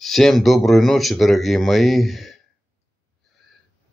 Всем доброй ночи, дорогие мои.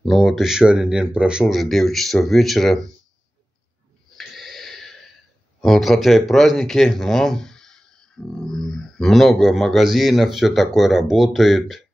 Ну вот еще один день прошел, уже 9 часов вечера. Вот хотя и праздники, но много магазинов, все такое работает.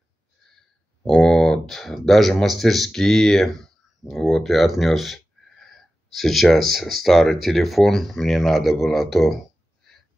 Вот, даже мастерские. Вот я отнес сейчас старый телефон, мне надо было, а то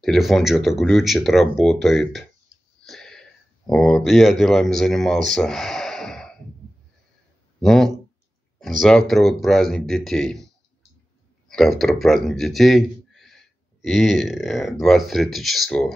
телефон что-то глючит, работает. Вот, я делами занимался. Ну, завтра вот праздник детей. Завтра праздник детей и 23 э, число.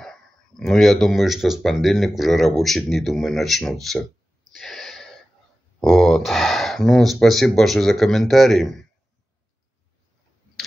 Ну, я думаю, что с понедельника уже рабочие дни, думаю, начнутся. Вот. Ну, спасибо большое за комментарий,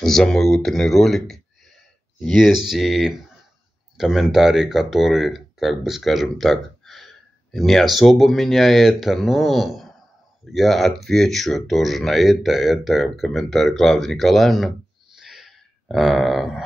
за мой утренний ролик. Есть и комментарии, которые, как бы скажем так, не особо меня это, но я отвечу тоже на это. Это комментарий Клавдии Николаевны. А,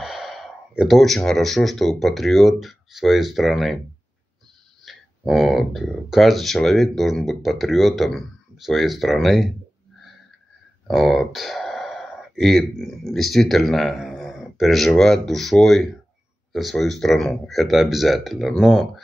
это очень хорошо, что вы патриот своей страны. Вот. Каждый человек должен быть патриотом своей страны. Вот. И действительно переживать душой за свою страну. Это обязательно. Но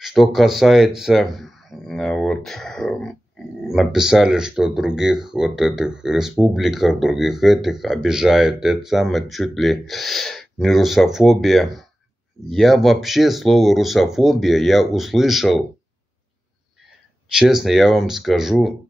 что касается, э, вот, написали, что других вот этих республиках, других этих обижают, это самое чуть ли не русофобия. Я вообще слово русофобия я услышал, честно, я вам скажу,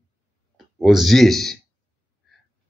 вот здесь,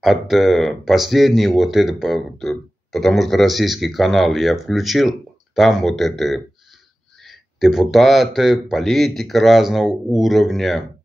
от э, последней вот это, потому что российский канал я включил, там вот это депутаты, политика разного уровня.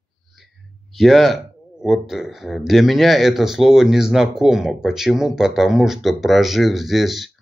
Я вот для меня это слово незнакомо. Почему? Потому что прожив здесь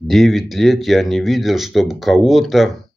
9 лет, я не видел, чтобы кого-то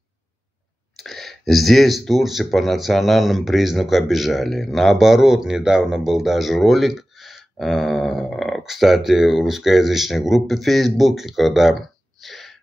здесь, в Турции, по национальным признакам обижали. Наоборот, недавно был даже ролик, э, кстати, в русскоязычной группе в Фейсбуке, когда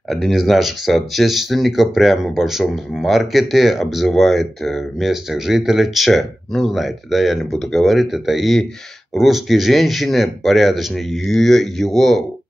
один из наших соотечественников прямо в большом маркете обзывает э, местных жителей Ч. Ну, знаете, да, я не буду говорить это. И русские женщины порядочные его,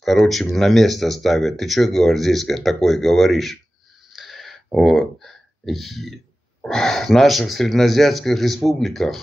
короче, на место ставят. Ты что, говоришь, здесь такое говоришь? Вот. В наших среднеазиатских республиках,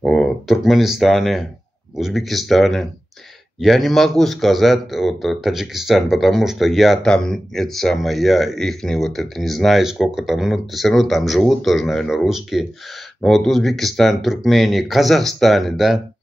вот, Туркменистане, Узбекистане, я не могу сказать вот, Таджикистан, потому что я там, это самое, я их не, вот это не знаю, сколько там, ну, все равно там живут тоже, наверное, русские. Но вот Узбекистан, Туркмении, Казахстане, да,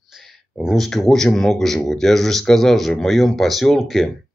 русских очень много живут. Я же уже сказал же, в моем поселке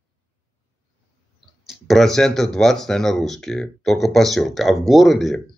процентов 20, наверное, русские, только поселка. А в городе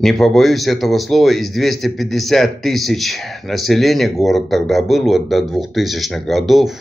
не побоюсь этого слова, из 250 тысяч населения, город тогда был, вот до 2000-х годов,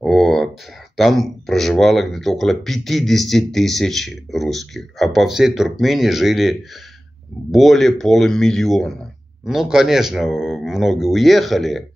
вот, там проживало где-то около 50 тысяч русских, а по всей Туркмении жили более полумиллиона. Ну, конечно, многие уехали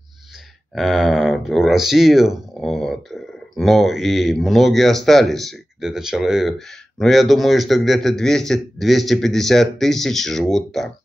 э, в Россию, вот, но и многие остались. Где-то человек, но я думаю, что где-то 200-250 тысяч живут там.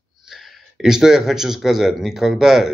И что я хочу сказать, никогда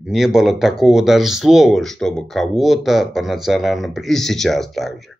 не было такого даже слова, чтобы кого-то по национальному... И сейчас также.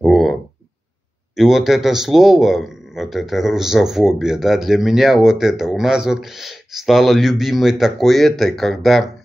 Вот. И вот это слово, вот эта русофобия, да, для меня вот это, у нас вот стало любимой такой этой, когда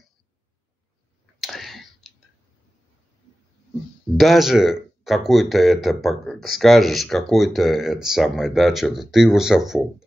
даже какой-то это скажешь, какой-то это самое, да, что-то, ты русофоб.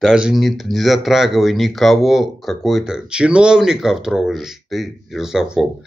Даже не, не затрагивай никого, какой-то, чиновников трогаешь, ты русофоб.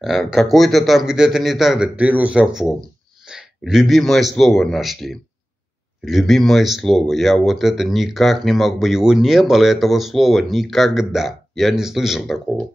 Э, какой-то там где-то не так, да, ты русофоб. Любимое слово нашли. Любимое слово. Я вот это никак не могу. Его не было, этого слова, никогда. Я не слышал такого.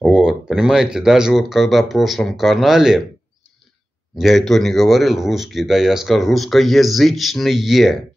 Вот, понимаете, даже вот когда в прошлом канале я и то не говорил русский, да, я сказал русскоязычные.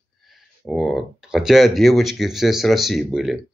Вот. Хотя девочки все с России были.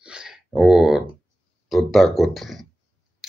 Вот. Вот так вот.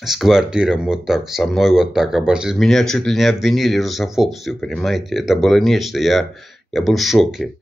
с квартиром вот так, со мной вот так обошлись. Меня чуть ли не обвинили в русофобстве, понимаете? Это было нечто, я, я был в шоке.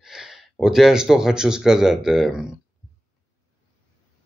Вот я что хочу сказать. Э,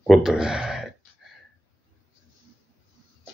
вот,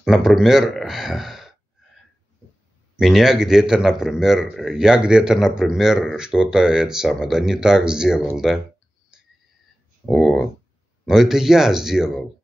например, меня где-то, например, я где-то, например, что-то это самое, да, не так сделал, да. Вот. Но это я сделал.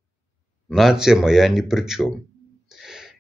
Нация моя ни при чем.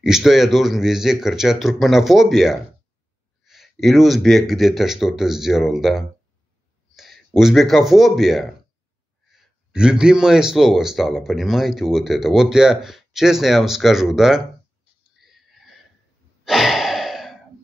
И что я должен везде кричать туркменофобия? Или узбек где-то что-то сделал, да? Узбекофобия? Любимое слово стало, понимаете, вот это. Вот я, честно я вам скажу, да,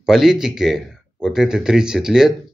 политики вот эти 30 лет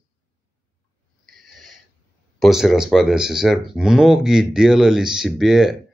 после распада СССР, многие делали себе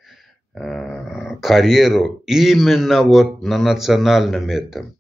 э, карьеру именно вот на национальном этом.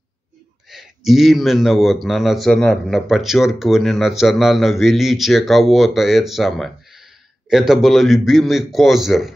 Именно вот на национальном, на подчеркивании национального величия кого-то, это самое. Это был любимый козырь,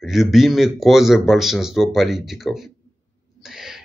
любимый козырь большинства политиков.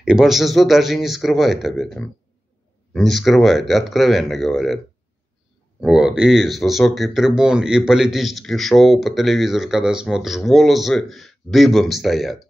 И большинство даже не скрывает об этом. Не скрывает, откровенно говорят. Вот. И с высоких трибун, и политических шоу по телевизору, когда смотришь, волосы дыбом стоят.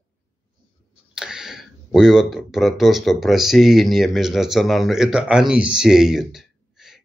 И вот про то, что про сеяние межнациональное, это они сеют.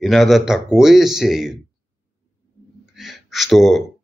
Иногда такое сеют, что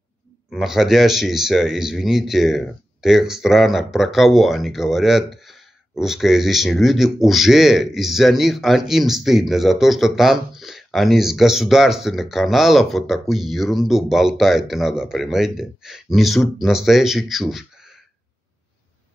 находящиеся, извините, тех странах, про кого они говорят, русскоязычные люди, уже из-за них, а им стыдно за то, что там они с государственных каналов вот такую ерунду болтают иногда, понимаете? Несут настоящую чушь.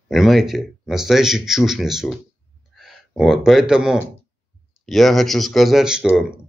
Понимаете? Настоящую чушь несут. Вот, поэтому я хочу сказать, что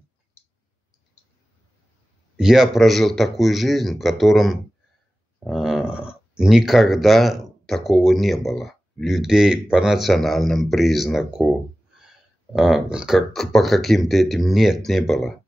я прожил такую жизнь, в котором э, никогда такого не было. Людей по национальному признаку, а, как, по каким-то этим нет, не было.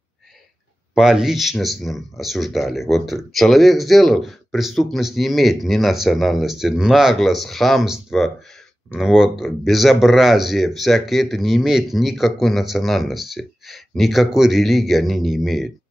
По личностным осуждали. Вот человек сделал, преступность не имеет ни национальности, наглость, хамство, вот, безобразие, всякое это не имеет никакой национальности, никакой религии они не имеют.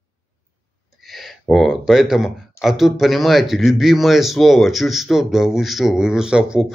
Вот, поэтому, а тут, понимаете, любимое слово, чуть что, да вы что, вы русофоб.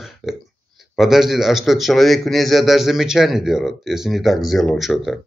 Подожди, а что, человеку нельзя даже замечание делать, если не так сделал что-то?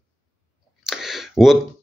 Вот,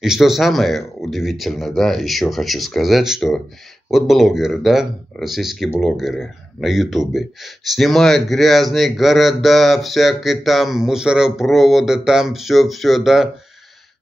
и что самое удивительное, да, еще хочу сказать, что вот блогеры, да, российские блогеры на ютубе, снимают грязные города, всякие там мусоропроводы, там все-все, да,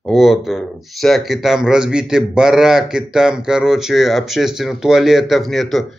вот, всякие там разбитые бараки, там, короче, общественных туалетов нету.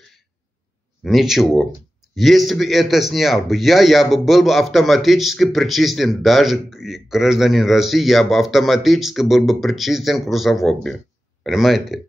Ничего. Если бы это снял бы я, я бы был бы автоматически причислен, даже гражданин России, я бы автоматически был бы причислен к русофобии. Понимаете?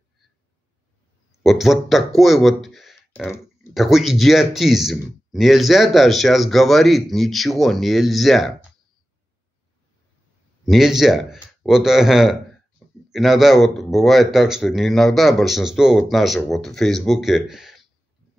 Вот, вот такой вот, э, такой идиотизм. Нельзя даже сейчас говорить ничего, нельзя. Нельзя. Вот э, иногда вот бывает так, что не иногда, а большинство вот наших вот в Фейсбуке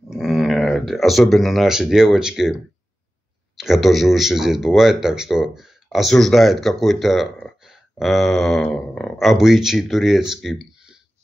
особенно наши девочки, которые живут здесь, бывает так, что осуждают какой-то э, обычай турецкий,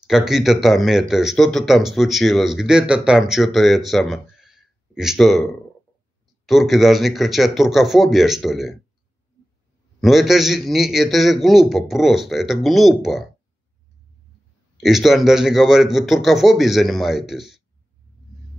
какие-то там это, что-то там случилось, где-то там что-то это самое. И что, турки должны кричать туркофобия, что ли? Но это же, не, это же глупо просто, это глупо. И что они должны говорить, вы туркофобией занимаетесь?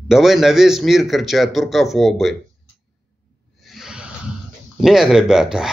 Давай на весь мир кричат туркофобы. Нет, ребята,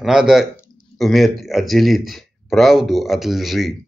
надо уметь отделить правду от лжи.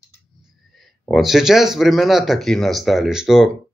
Вот сейчас времена такие настали, что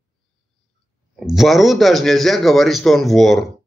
вору даже нельзя говорить, что он вор.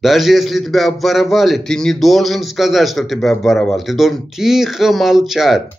Даже если тебя обворовали, ты не должен сказать, что тебя обворовали. Ты должен тихо молчать.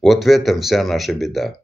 Вот в этом вся наша беда.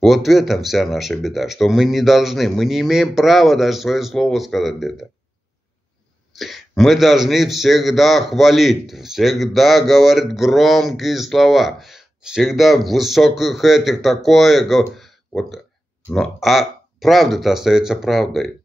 Вот в этом вся наша беда, что мы не должны, мы не имеем права даже свое слово сказать где-то. Мы должны всегда хвалить, всегда говорить громкие слова, всегда высоких этих такое. Вот. Но, а правда-то остается правдой.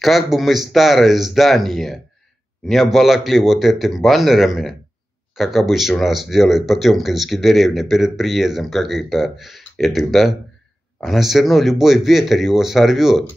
как бы мы старое здание не обволокли вот этими баннерами, как обычно у нас делают Потемкинские деревни перед приездом каких-то этих, да, она все равно любой ветер его сорвет.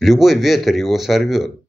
Любой ветер его сорвет.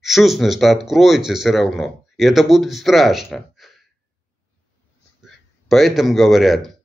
Шустность откроется все равно. И это будет страшно. Поэтому говорят,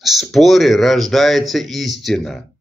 в споре рождается истина.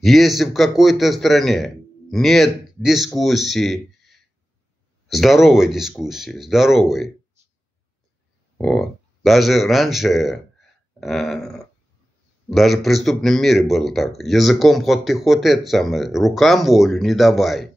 Если в какой-то стране нет дискуссии, здоровой дискуссии, здоровой, вот. Даже раньше, э, даже в преступном мире было так. Языком хоть ты хоть это самое, рукам волю не давай.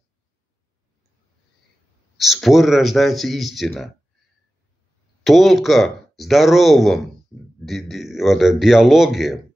Спор рождается истина. Только здоровым диалоге,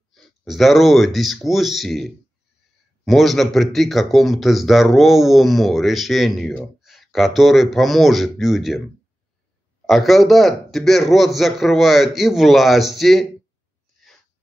здоровой дискуссии можно прийти к какому-то здоровому решению, которое поможет людям. А когда тебе рот закрывают и власти,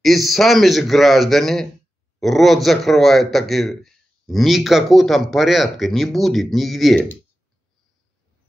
и сами же граждане рот закрывают, так и никакого там порядка не будет нигде.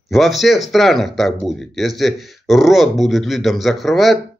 Во всех странах так будет. Если рот будет людям закрывать,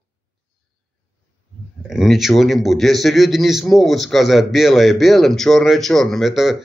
ничего не будет. Если люди не смогут сказать белое белым, черное черным, это,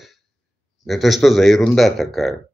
это что за ерунда такая?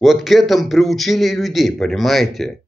Вот к этому приучили людей, понимаете?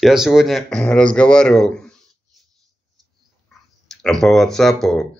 Я сегодня разговаривал по WhatsApp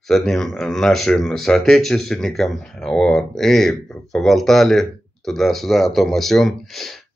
с одним нашим соотечественником, вот, и поболтали туда-сюда о том, о сем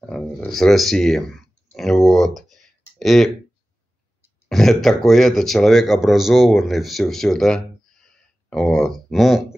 э, с России, вот, и такой этот человек образованный, все-все, да. Вот. Ну,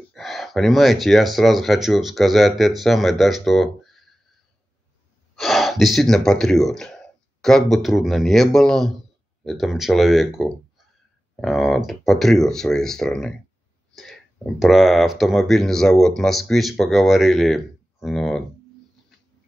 понимаете, я сразу хочу сказать это самое, да, что действительно патриот. Как бы трудно не было этому человеку, вот, патриот своей страны. Про автомобильный завод «Москвич» поговорили. Вот.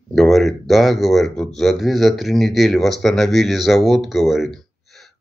Говорит, да, говорит, тут за две, за три недели восстановили завод, говорит,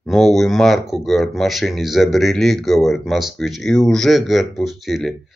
новую марку, говорит, машине изобрели, говорит, москвич, и уже, говорит, пустили.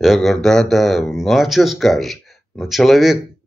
Я говорю, да, да, ну а что скажешь? Ну, человек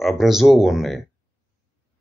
образованный,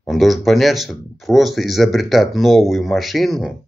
он должен понять, что просто изобретать новую машину,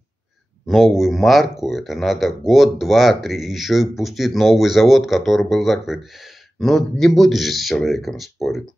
новую марку, это надо год, два, три, еще и пустить новый завод, который был закрыт. Ну, не будешь же с человеком спорить.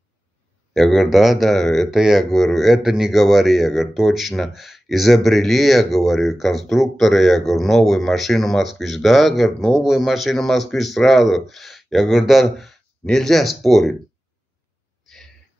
Я говорю, да, да, это я говорю, это не говори, я говорю, точно. Изобрели, я говорю, конструкторы, я говорю, новую машину Москвич, да, говорю, новую машину Москвич сразу. Я говорю, да, нельзя спорить.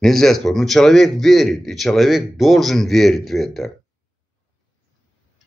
Нельзя спорить. Но человек верит, и человек должен верить в это.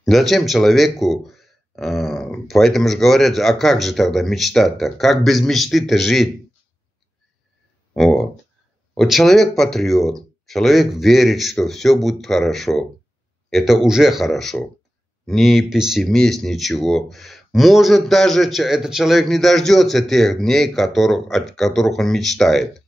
Зачем человеку, а, поэтому же говорят, а как же тогда мечта-то? Как без мечты-то жить? Вот. Вот человек патриот, человек верит, что все будет хорошо. Это уже хорошо. Ни пессимист, ничего. Может даже этот человек не дождется тех дней, которых, от которых он мечтает.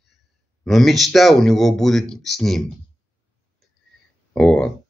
Но мечта у него будет с ним. Вот.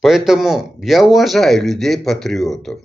Поэтому я уважаю людей-патриотов.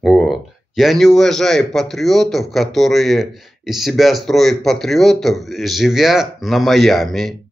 Вот. Я не уважаю патриотов, которые из себя строят патриотов, живя на Майами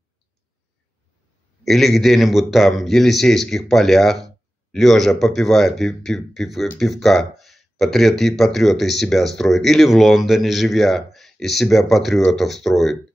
или где-нибудь там в Елисейских полях, лежа попивая пив, пив, пив, пивка, патриоты, патриоты из себя строят, или в Лондоне живя, из себя патриотов строят.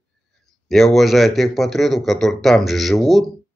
Я уважаю тех патриотов, которые там же живут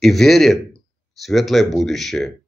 и верят в светлое будущее.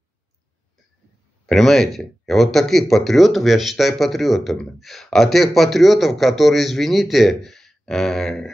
Понимаете? И вот таких патриотов я считаю патриотами. А тех патриотов, которые, извините, э,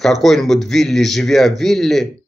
какой-нибудь вилле, живя в вилле,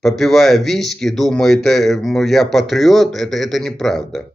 попивая виски, думает, я патриот, это, это неправда.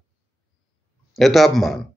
Это обман.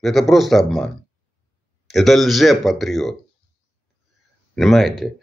Это просто обман. Это лже-патриот. Понимаете?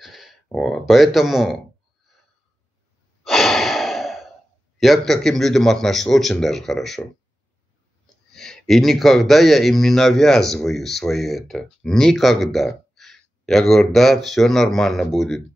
Вот. Поэтому я к таким людям отношусь очень даже хорошо. И никогда я им не навязываю свое это. Никогда. Я говорю, да, все нормально будет.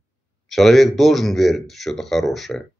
Человек должен верить в что-то хорошее.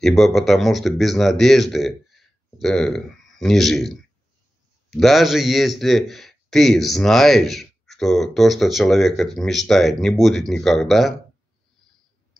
Ибо потому что без надежды не жизнь. Даже если ты знаешь, что то, что человек этот мечтает, не будет никогда,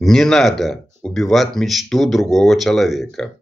не надо убивать мечту другого человека.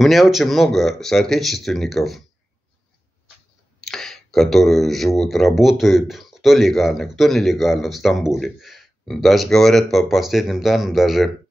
У меня очень много соотечественников, которые живут, работают, кто легально, кто нелегально в Стамбуле. Даже говорят, по последним данным, даже,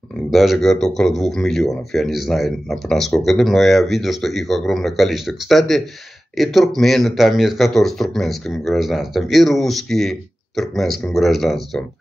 даже говорят, около двух миллионов. Я не знаю, насколько это, но я видел, что их огромное количество. Кстати, и туркмены там есть, которые с туркменским гражданством, и русские с туркменским гражданством.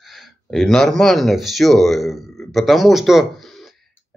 И нормально все. Потому что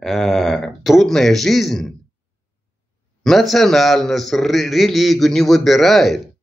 э, трудная жизнь национальность, религию не выбирает.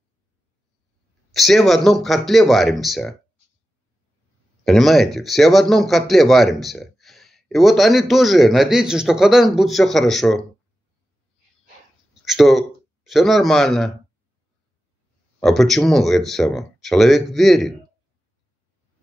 Все в одном котле варимся. Понимаете? Все в одном котле варимся. И вот они тоже надеются, что когда-нибудь будет все хорошо. Что все нормально. А почему это самое? Человек верит.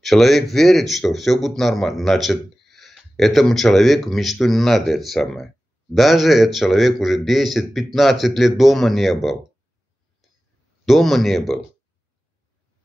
Человек верит, что все будет нормально. Значит, этому человеку мечту не надо это самое. Даже этот человек уже 10-15 лет дома не был. Дома не был.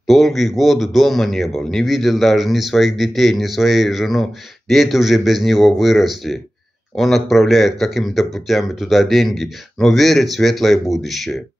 Долгие годы дома не был. Не видел даже ни своих детей, ни своей жену. Дети уже без него выросли. Он отправляет какими-то путями туда деньги, но верит в светлое будущее.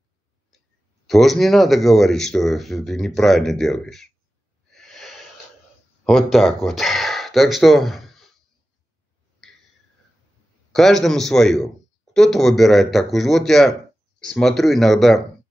Тоже не надо говорить, что ты неправильно делаешь. Вот так вот. Так что каждому свое. Кто-то выбирает такую же. Вот я смотрю иногда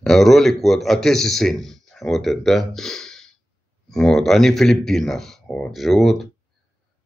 ролик вот «Отец и сын». Вот это, да. Вот. Они в Филиппинах вот, живут.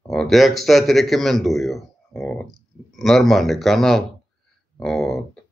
Вот. Я, кстати, рекомендую. Вот. Нормальный канал. Вот.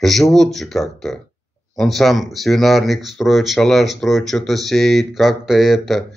Живут же как-то. Он сам свинарник строит, шалаш строит, что-то сеет, как-то это.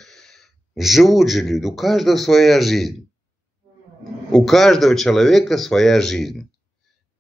Живут же люди, у каждого своя жизнь. У каждого человека своя жизнь.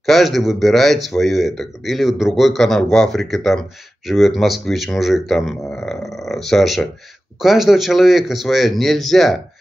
Каждый выбирает свое это. Или другой канал в Африке, там живет москвич, мужик, там э, Саша. У каждого человека своя. Нельзя,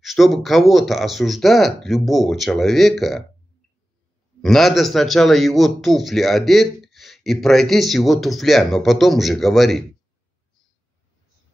чтобы кого-то осуждать, любого человека, надо сначала его туфли одеть, и пройти с его туфлями, а потом уже говорить.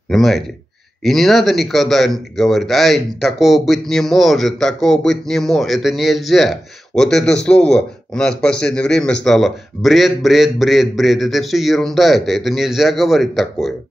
Понимаете? И не надо никогда говорить, ай, такого быть не может, такого быть не может, это нельзя. Вот это слово у нас в последнее время стало бред, бред, бред, бред. Это все ерунда, это, это нельзя говорить такое.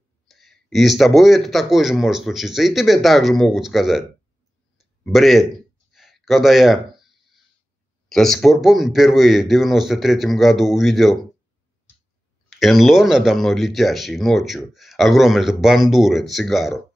И с тобой это такое же может случиться. И тебе также могут сказать. Бред. Когда я до сих пор помню, впервые в 93 году увидел Энло надо мной летящий ночью, огромный, это бандура, цигару,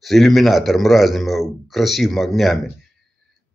с иллюминатором разными красивыми огнями.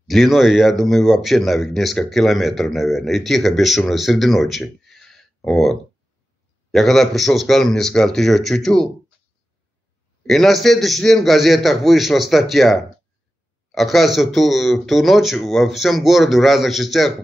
Длиной, я думаю, вообще наверное, несколько километров, наверное. И тихо, бесшумно, среди ночи. Вот. Я когда пришел, сказал, мне сказал, ты что, чутю? И на следующий день в газетах вышла статья Оказывается, ту, ту ночь во всем городе, в разных частях,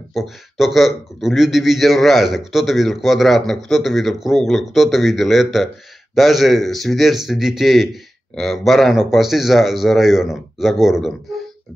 только люди видели разных. Кто-то видел квадратных, кто-то видел круглых, кто-то видел это. Даже свидетельства детей баранов пасли за, за районом, за городом.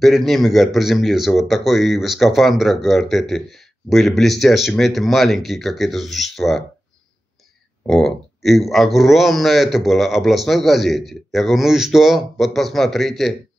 Перед ними, говорят, приземлился вот такой, и скафандры, говорят, эти были блестящими, эти маленькие какие-то существа. Вот. И огромное это было, областной газете. Я говорю, ну и что? Вот посмотрите.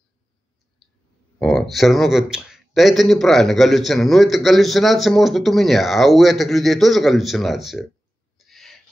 Вот. Все равно говорят, да это неправильно, галлюцинация. Ну, это галлюцинация может быть у меня, а у этих людей тоже галлюцинация.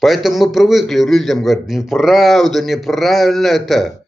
Поэтому мы привыкли людям говорить, неправда, неправильно это.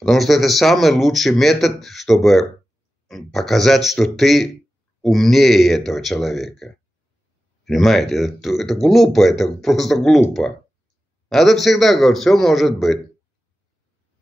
Потому что это самый лучший метод, чтобы показать, что ты умнее этого человека. Понимаете, это, это глупо, это просто глупо. Надо всегда говорить, все может быть.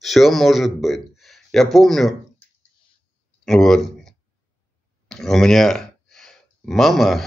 Все может быть. Я помню, вот. У меня мама,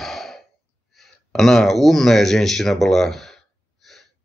она умная женщина была,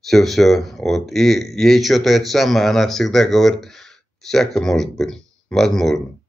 все-все, вот, и ей что-то это самое, она всегда говорит, всякое может быть, возможно.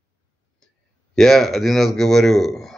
Я один раз говорю,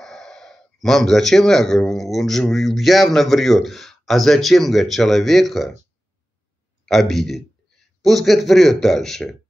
мам, зачем я, он же явно врет, а зачем, говорит, человека обидеть? Пусть, говорит, врет дальше.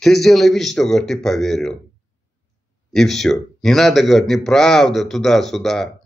Ты сделай вид, что, говорит, ты поверил. И все. Не надо говорить неправда, туда-сюда.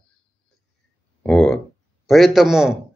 Вот. Поэтому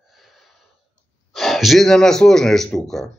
жизнь, она сложная штука.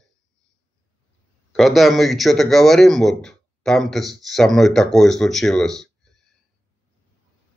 Когда мы что-то говорим, вот там-то со мной такое случилось,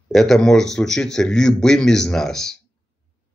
это может случиться любым из нас.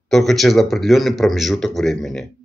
Только через определенный промежуток времени.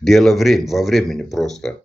Дело время, во времени просто.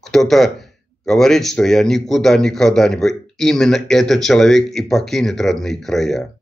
Кто-то говорит, что я никуда никогда не. Именно этот человек и покинет родные края.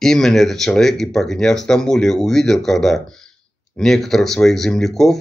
Именно этот человек и покинет. Я в Стамбуле увидел, когда некоторых своих земляков,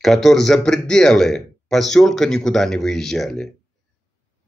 которые за пределы поселка никуда не выезжали.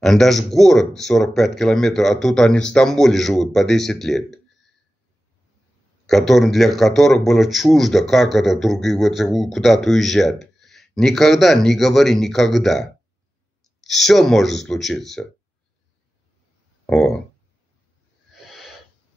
Они даже в город 45 километров, а тут они в Стамбуле живут по 10 лет. Которым, для которых было чуждо, как это другие куда-то уезжать. Никогда не говори никогда. Все может случиться. Вот.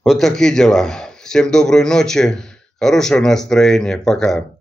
Вот такие дела. Всем доброй ночи, хорошего настроения. Пока.